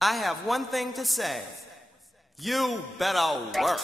I have one thing to say. You better work.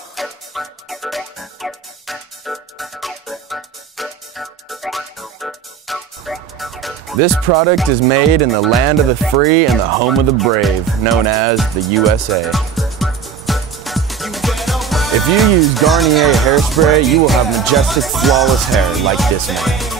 This product is made in the land of the free and the home of the brave, known as the USA. If you use Garnier hairspray, you will have majestic, flawless hair like this man.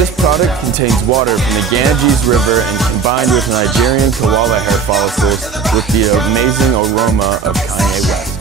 This product contains water from the Ganges River and combined with Nigerian koala hair follicles with the amazing aroma of Kanye West.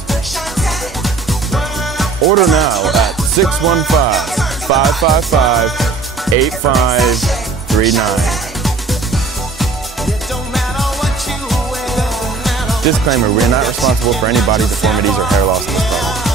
Order now at 615-555-8539. Disclaimer, we are not responsible for any body deformities or hair loss in this product.